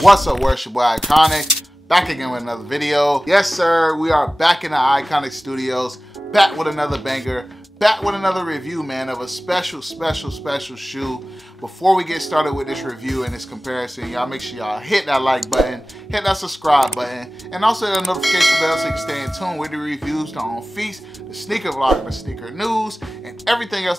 What's up, worship boy Eyeconic? Back again with another video. Yes, sir, we are back in the Eyeconic Studios, back with another banger, back with another review, man, of a special, special, special shoe. Before we get started with this review and this comparison, y'all make sure y'all hit that like button, hit that subscribe button, and also the notification bell so you can stay in tune with the reviews, the on feast, the sneaker vlog, the sneaker news, and everything else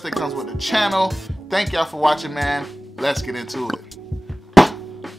that comes with the channel. Thank y'all for watching, man. Let's get into it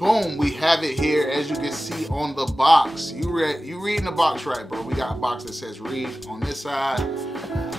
boom, we have it here as you can see on the box. You read you reading the box right, bro. We got a box that says Reeves on this side,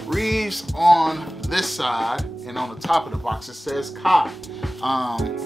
Reeves on this side, and on the top of the box it says Kiy. Um,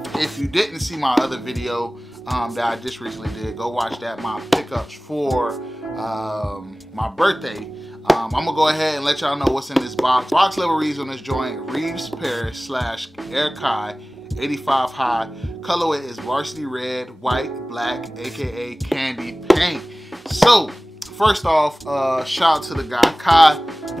if you didn't see my other video um, that I just recently did, go watch that. My pickups for um, my birthday. Um, I'm gonna go ahead and let y'all know what's in this box. Box level Reeves on this joint, Reeves Paris slash Air Kiy 85 high. Colorway is varsity red, white, black, aka candy paint. So, first off, uh, shout out to the guy Kiy.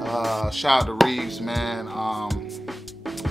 Uh, shout out to Reeves, man. Um,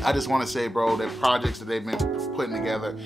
I just want to say, bro, the projects that they've been putting together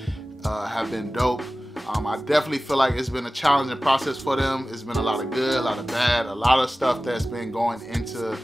uh, have been dope. Um, I definitely feel like it's been a challenging process for them. It's been a lot of good, a lot of bad, a lot of stuff that's been going into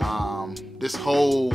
um, this whole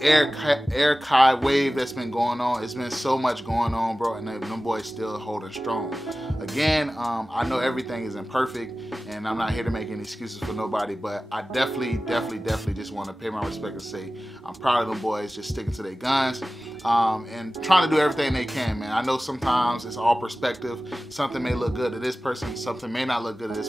air air kiy wave that's been going on. It's been so much going on, bro, and them boys still holding strong. Again, um, I know everything isn't perfect, and I'm not here to make any excuses for nobody, but I definitely, definitely, definitely just want to pay my respect and say I'm proud of them boys just sticking to their guns um, and trying to do everything they can, man. I know sometimes it's all perspective. Something may look good to this person, something may not look good to this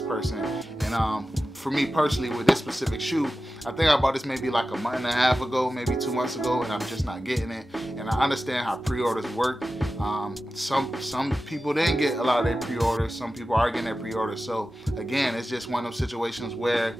person, and um, for me personally with this specific shoe, I think I bought this maybe like a month and a half ago, maybe two months ago, and I'm just not getting it. And I understand how pre-orders work. Um, some some people didn't get a lot of their pre-orders. Some people are getting their pre-orders. So again, it's just one of those situations where,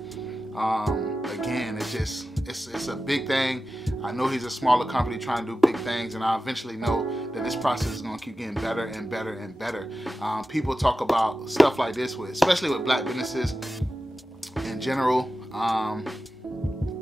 um, again, it's just it's it's a big thing. I know he's a smaller company trying to do big things, and I eventually know that this process is going to keep getting better and better and better. Um, people talk about stuff like this with, especially with black businesses in general. Um,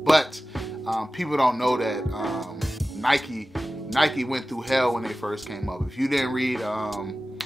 but um, people don't know that um, Nike Nike went through hell when they first came up. If you didn't read um,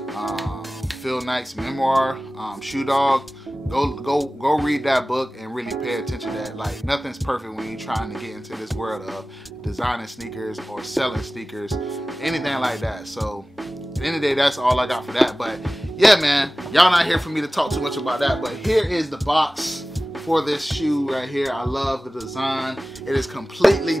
uh, Phil Knight's memoir, um, Shoe Dog, go go go read that book and really pay attention to that. Like nothing's perfect when you're trying to get into this world of designing sneakers or selling sneakers, anything like that. So at the end of the day, that's all I got for that. But yeah, man, y'all not here for me to talk too much about that. But here is the box for this shoe right here. I love the design. It is completely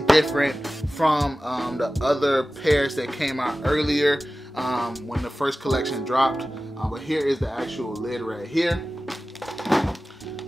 different from um, the other pairs that came out earlier um, when the first collection dropped. Uh, but here is the actual lid right here.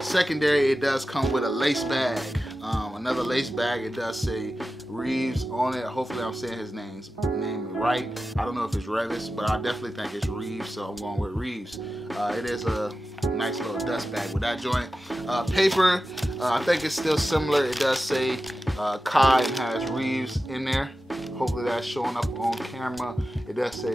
Secondary, it does come with a lace bag. Um, another lace bag, it does say Reeves on it. Hopefully I'm saying his name's name right. I don't know if it's Revis, but I definitely think it's Reeves, so I'm going with Reeves. Uh, it is a nice little dust bag with that joint. Uh, paper, uh, I think it's still similar. It does say uh, Kiy and has Reeves in there. Hopefully that's showing up on camera. It does say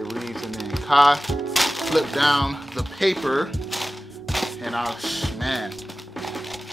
Reeves and then Kiy. Flip down the paper and I'll man,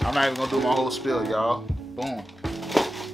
I'm not even gonna do my whole spill, y'all. Boom,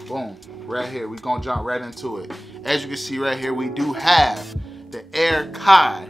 boom, right here. We're gonna jump right into it. As you can see right here, we do have the Air Kiy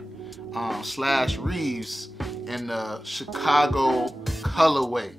um, slash Reeves in the Chicago colorway.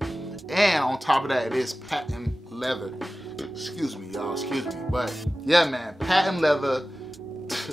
And on top of that, it is patent leather. Excuse me, y'all, excuse me. But yeah, man, patent leather,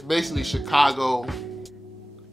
basically Chicago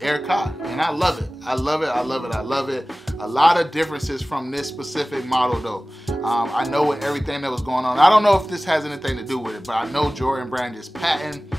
Air Kiy. And I love it. I love it. I love it. I love it. A lot of differences from this specific model though. Um, I know with everything that was going on. I don't know if this has anything to do with it, but I know Jordan Brand is patent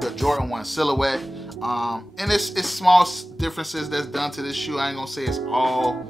the Jordan 1 silhouette. Um, and it's, it's small differences that's done to this shoe. I ain't gonna say it's all,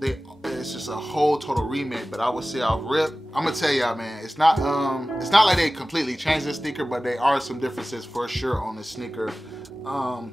they, it's just a whole total remake, but I would say I'll rip. I'm gonna tell y'all, man, it's not, um, it's not like they completely changed the sneaker, but there are some differences for sure on the sneaker um,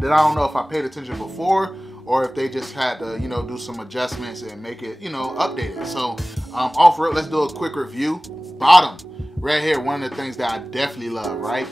that I don't know if I paid attention before or if they just had to, you know, do some adjustments and make it, you know, updated. So um, off rip, let's do a quick review. Bottom, right here, one of the things that I definitely love, right?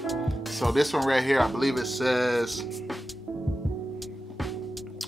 So this one right here, I believe it says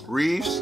Reeves.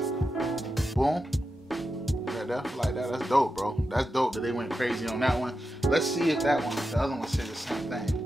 Boom. Right there, like that. That's dope, bro. That's dope that they went crazy on that one. Let's see if that one, the other one said the same thing.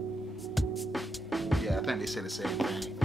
Think they said the same thing.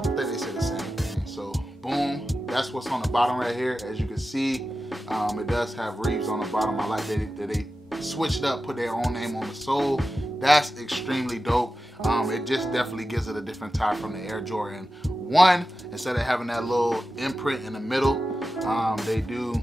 I think they say the same thing. So boom, that's what's on the bottom right here. As you can see, um, it does have Reeves on the bottom. I like that, it, that they switched up, put their own name on the sole. That's extremely dope. Um, it just definitely gives it a different tie from the Air Jordan 1. Instead of having that little imprint in the middle, um, they do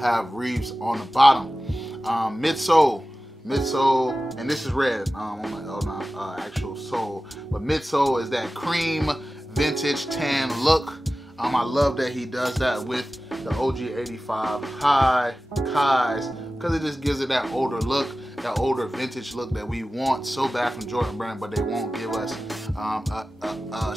have Reeves on the bottom. Um, midsole, midsole, and this is red um, on the, on the uh, actual sole, but midsole is that cream vintage tan look. Um, I love that he does that with the OG 85 high Kiys because it just gives it that older look, that older vintage look that we want so bad from Jordan Brand, but they won't give us um, a, a, a,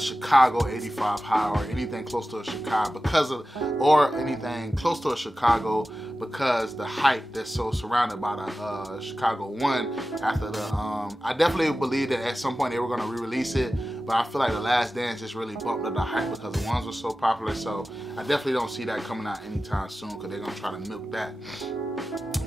Chicago 85 high or anything close to a Chicago because of, or anything close to a Chicago because the hype that's so surrounded by the uh, Chicago one after the, um, I definitely believe that at some point they were going to re-release it, but I feel like the Last Dance just really bumped up the hype because the ones were so popular. So I definitely don't see that coming out anytime soon because they're going to try to milk that.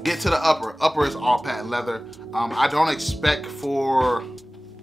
Get to the upper. Upper is all patent leather. Um, I don't expect for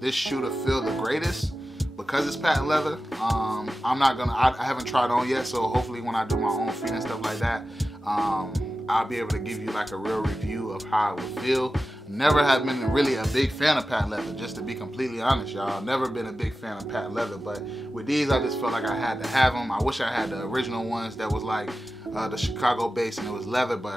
this shoe to feel the greatest because it's patent leather. Um, I'm not gonna, I, I, haven't tried on yet, so hopefully when I do my own feet and stuff like that, um, I'll be able to give you like a real review of how it would feel. Never have been really a big fan of patent leather, just to be completely honest, y'all. Never been a big fan of patent leather, but with these, I just felt like I had to have them. I wish I had the original ones that was like uh, the Chicago base and it was leather, but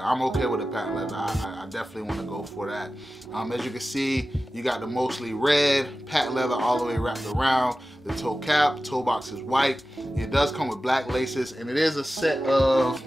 I'm okay with the patent leather. I, I definitely want to go for that. Um, as you can see, you got the mostly red patent leather all the way wrapped around. The toe cap, toe box is white. It does come with black laces, and it is a set of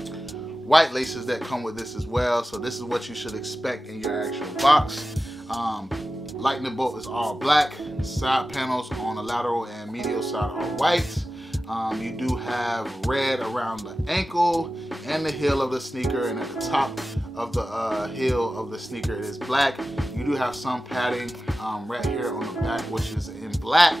white laces that come with this as well. So this is what you should expect in your actual box. Um, lightning bolt is all black. Side panels on the lateral and medial side are white. Um, you do have red around the ankle and the heel of the sneaker and at the top of the uh, heel of the sneaker it is black. You do have some padding um, right here on the back which is in black.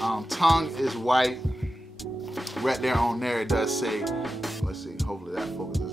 Um, tongue is white. Right there on there it does say,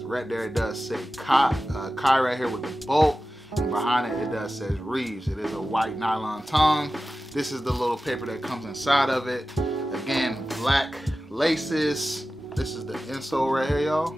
Right there it does say Kiy, uh, Kiy right here with the bolt. And behind it, it does says Reeves. It is a white nylon tongue. This is the little paper that comes inside of it. Again, black laces. This is the insole right here, y'all.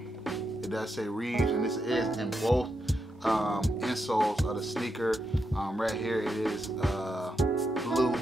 It does say Reeves, and this is in both um, insoles of the sneaker. Um, right here, it is uh, blue.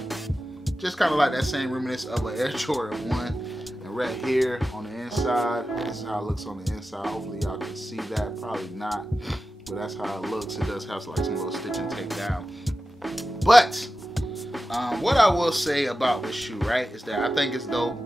Just kind of like that same reminiscence of an Air Jordan 1. Right here on the inside, this is how it looks on the inside. Hopefully y'all can see that. Probably not, but that's how it looks. It does have like some little stitch and tape down. But um, what I will say about this shoe, right, is that I think it's dope.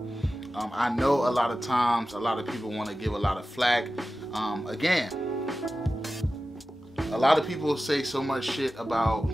Um, I know a lot of times a lot of people want to give a lot of flack. Um, again, a lot of people say so much shit about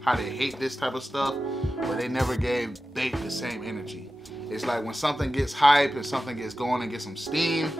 how they hate this type of stuff, but they never gave Bape the same energy. It's like when something gets hype and something gets going and get some steam,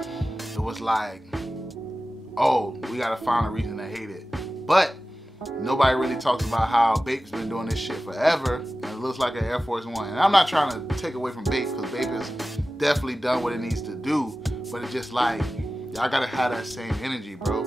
it was like, oh, we gotta find a reason to hate it. But nobody really talks about how Bape's been doing this shit forever, and it looks like an Air Force One. And I'm not trying to take away from Bape, because Bape has definitely done what it needs to do, but it's just like, y'all gotta have that same energy, bro.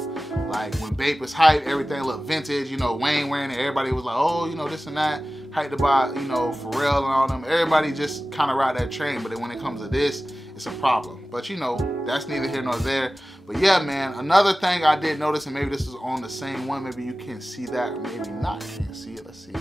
Like when Bape was hype, everything looked vintage, you know, Wayne wearing it, everybody was like, oh, you know, this and that, hyped about, you know, Pharrell and all them. Everybody just kind of ride that train, but then when it comes to this, it's a problem. But you know, that's neither here nor there. But yeah, man, another thing I did notice, and maybe this is on the same one, maybe you can see that, maybe not, you can see it, let's see.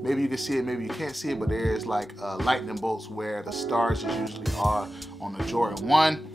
Maybe you can see it, maybe you can't see it, but there is like uh, lightning bolts where the stars usually are on the Jordan 1.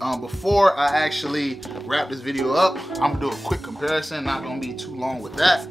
Um, before I actually wrap this video up, I'm gonna do a quick comparison, not gonna be too long with that.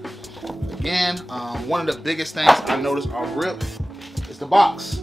Again, um, one of the biggest things I noticed on grip is the box.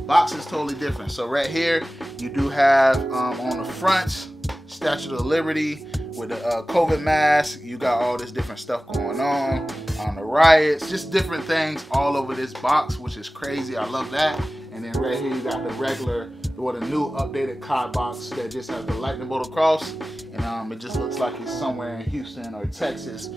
Box is totally different. So right here, you do have um, on the front, Statue of Liberty with the uh, COVID mask. You got all this different stuff going on. On the riots, just different things all over this box, which is crazy. I love that. And then right here, you got the regular, or the new updated Kiy box that just has the lightning bolt across. And um, it just looks like it's somewhere in Houston or Texas,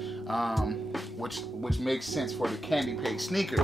um, which which makes sense for the Candy Paint sneaker.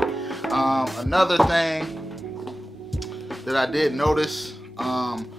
Um, another thing that I did notice um,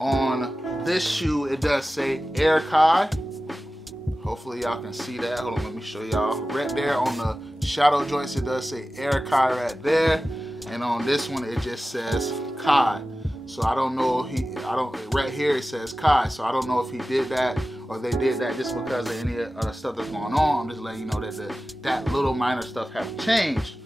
on this shoe, it does say Air Kiy. Hopefully y'all can see that. Hold on, let me show y'all. Right there on the shadow joints, it does say Air Kiy right there. And on this one, it just says Kiy. So I don't know he, I don't, right here it says Kiy. So I don't know if he did that or they did that just because of any of the stuff that's going on. I'm just letting you know that the, that little minor stuff have changed.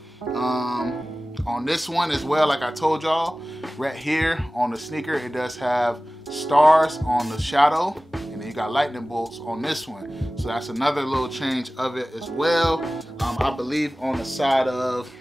Um, on this one as well, like I told y'all, right here on the sneaker, it does have stars on the shadow and then you got lightning bolts on this one. So that's another little change of it as well. Um, I believe on the side of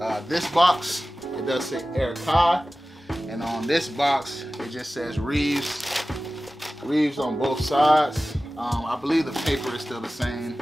uh, this box, it does say Air Kiy. And on this box, it just says Reeves. Reeves on both sides. Um, I believe the paper is still the same.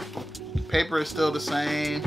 Paper is still the same.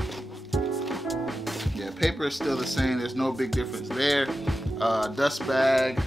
Yeah, paper is still the same. There's no big difference there. Uh, dust bag.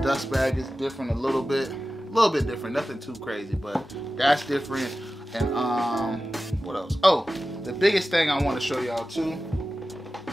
Dust bag is different a little bit. A little bit different. Nothing too crazy, but that's different. And um, what else? Oh, the biggest thing I want to show y'all too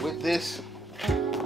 with this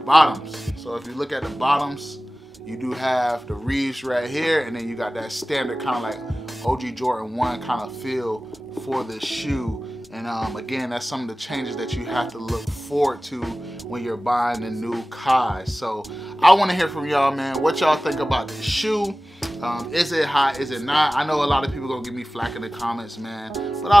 bottoms. So if you look at the bottoms, you do have the Reeves right here, and then you got that standard kind of like OG Jordan 1 kind of feel for the shoe. And um, again, that's some of the changes that you have to look forward to when you're buying the new Kiy. So I want to hear from y'all, man. What y'all think about this shoe? Um, is it hot? Is it not? I know a lot of people gonna give me flack in the comments, man. But I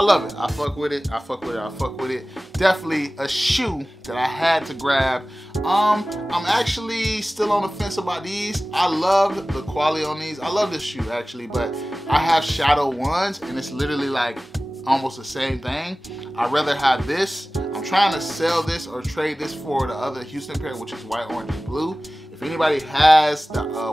love it. I fuck with it. I fuck with it. I fuck with it. Definitely a shoe that I had to grab. Um, I'm actually still on the fence about these. I love the quality on these. I love this shoe actually, but I have Shadow ones and it's literally like almost the same thing. I'd rather have this. I'm trying to sell this or trade this for the other Houston pair, which is white, orange, and blue. If anybody has the uh,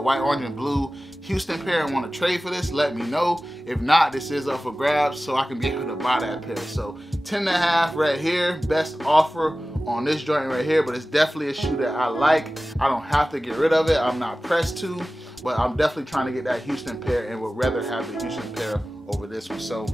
white, orange, and blue Houston pair and want to trade for this, let me know. If not, this is up for grabs so I can be able to buy that pair. So 10 and a half right here, best offer on this joint right here, but it's definitely a shoe that I like. I don't have to get rid of it. I'm not pressed to, but I'm definitely trying to get that Houston pair and would rather have the Houston pair over this one. So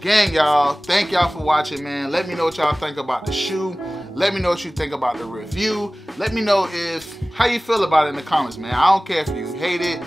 gang, y'all, thank y'all for watching, man. Let me know what y'all think about the shoe. Let me know what you think about the review. Let me know if, how you feel about it in the comments, man. I don't care if you hate it,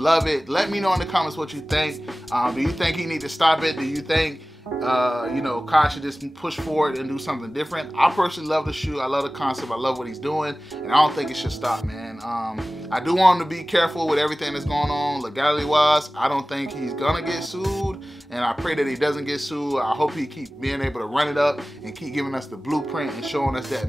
love it. Let me know in the comments what you think. Um, do you think he need to stop it? Do you think uh, you know, Kiy should just push forward and do something different. I personally love the shoe. I love the concept. I love what he's doing. And I don't think it should stop, man. Um, I do want him to be careful with everything that's going on legality-wise. I don't think he's going to get sued. And I pray that he doesn't get sued. I hope he keep being able to run it up and keep giving us the blueprint and showing us that,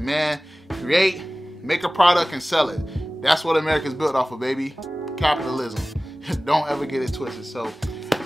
man, create, make a product and sell it. That's what America's built off of, baby. Capitalism. don't ever get it twisted. So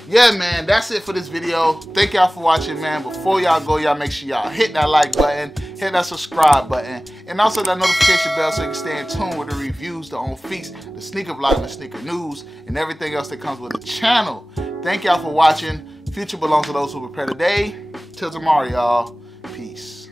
yeah, man, that's it for this video. Thank y'all for watching, man. Before y'all go, y'all make sure y'all hit that like button, hit that subscribe button, and also that notification bell so you can stay in tune with the reviews, the on feats, the sneaker vlog, the sneaker news, and everything else that comes with the channel. Thank y'all for watching. Future belongs to those who prepare today. Till tomorrow, y'all. Peace.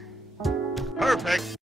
Perfect.